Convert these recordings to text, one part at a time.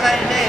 だいて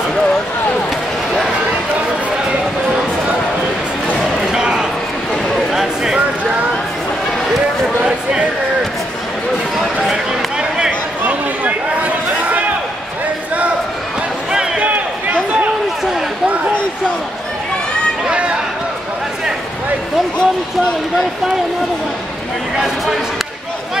Don't call each other. You gotta fight another one. No, you guys are fighting. You gotta go. Fight.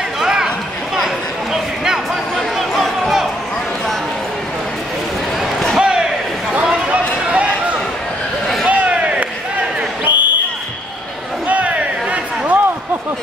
Don't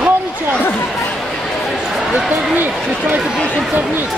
hold each other. There's technique. She's trying to do some technique.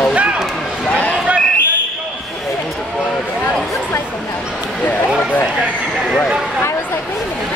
Oh, yeah, he looks like him though. Yeah, a little bit. Right. I was like, wait a minute.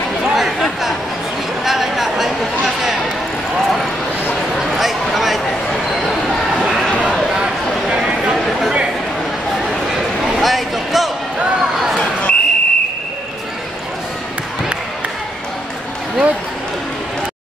Hey, go, go! Good.